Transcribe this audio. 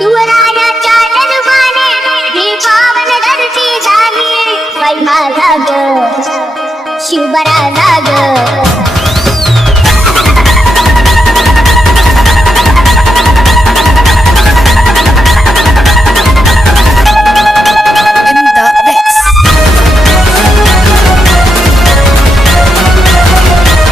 शिवरायाच्या जन्माने ही पावन धरती झाली बाई माझा ग शिवराजा ग.